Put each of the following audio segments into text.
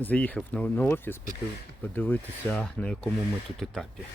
Заїхав на, офіс подивитися, на якому ми тут етапі.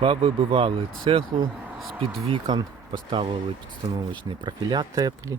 Повибивали цеглу з-під вікон, поставили підстановочні профіля теплі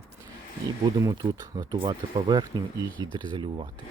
і будемо тут готувати поверхню і гідроізолювати.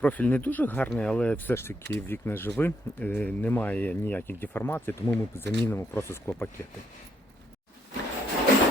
Профіль не дуже гарний, але все ж таки вікна живі, е, немає ніяких деформацій, тому ми замінимо просто склопакети.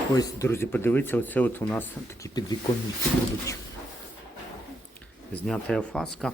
Ось, друзі, подивіться, оце от у нас такі підвіконниці будуть. Знята фаска.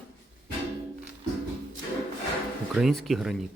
Український граніт.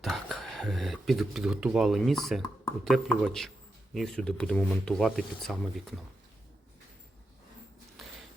Так, е, під, підготували місце, утеплювач і сюди будемо монтувати під саме вікно.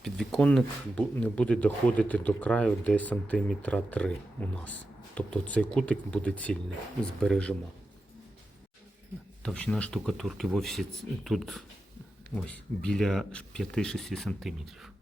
Підвіконник не буде доходити до краю десь сантиметра 3 у нас. Тобто цей кутик буде цільний, збережемо. Товщина штукатурки в офісі тут ось біля 5-6 сантиметрів.